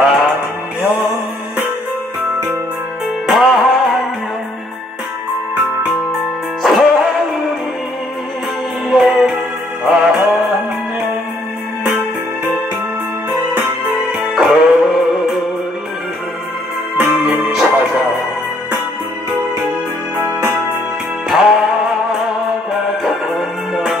Savior.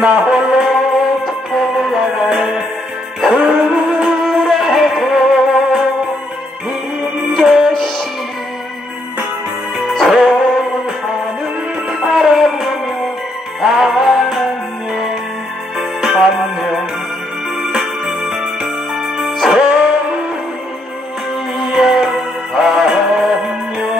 나홀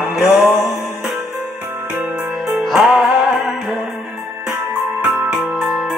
안녕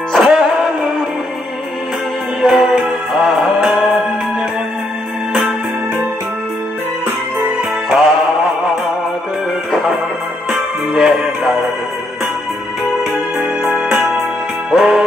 서울이여 안녕 아득한 옛날 어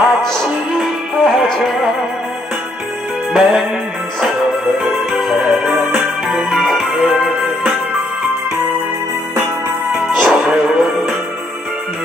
같이 하자 맹세했는데. 세월이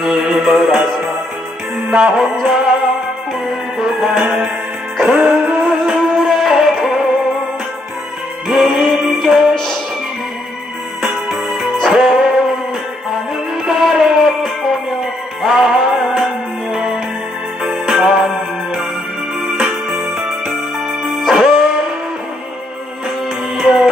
님을 아사 나? 혼자 울고 가네